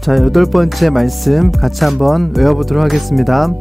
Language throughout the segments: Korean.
자, 여덟 번째 말씀 같이 한번 외워보도록 하겠습니다.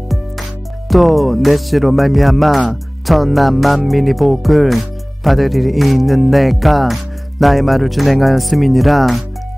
또 내시로 말미암아 천남 만민이 복을 받으리 있는 내가 나의 말을 준행하였음이니라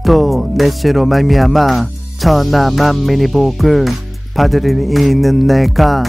또 내시로 말미암아 천남 만민이 복을 받으리 있는 내가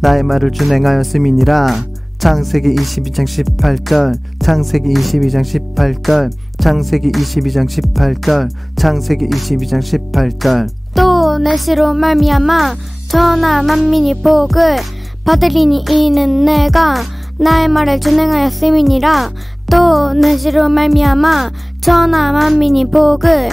나의 말을 준행하였음이니라 창세기 22장 18절 창세기 22장 18절 창세기 22장 18절 창세기 22장 18절. 또 내시로 말미암아 천하 만민이 복을 받으리니 이는 내가 나의 말을 준행하였음이니라. 또 내시로 말미암아 천하 만민이 복을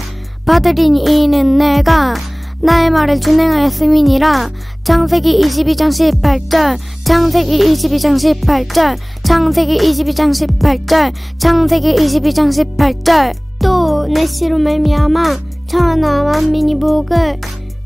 받으리니 이는 내가 나의 말을 준행하였음이니라. 창세기 22장 18절 창세기 22장 18절 창세기 22장 18절 창세기 22장 18절. 또 내시로 말미암아 천하 만민이 복을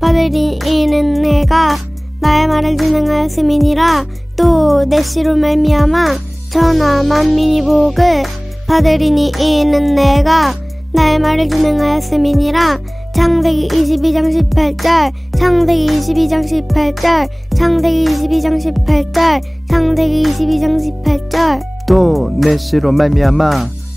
받으리 이는 내가 나의 말을 진행하였음이니라. 또 내시로 말미암아 천하 만민이 복을 받으리니 이는 내가 나의 말을 진행하였음이니라 창세기 22장 18절 창세기 22장 18절 창세기 22장 18절 창세기 22장 18절. 또 내시로 말미암아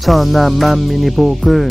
천하 만민이 복을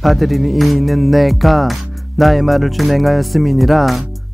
받으리니 이는 내가 나의 말을 준행하였음이니라.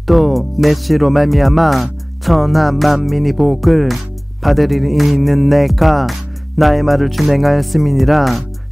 또 내시로 말미암아 천하 만민이 복을 받으리니 이는 내가 나의 말을 준행하였음이니라.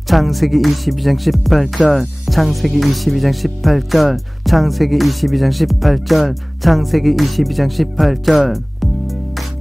창세기 22장 18절 창세기 22장 18절 창세기 22장 18절 창세기 22장 18절.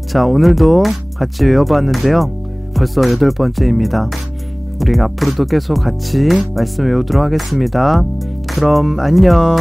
자 오늘도 같이 외워봤는데요. 벌써 여덟 번째입니다. 우리 앞으로도 계속 같이 말씀 외우도록 하겠습니다. 그럼 안녕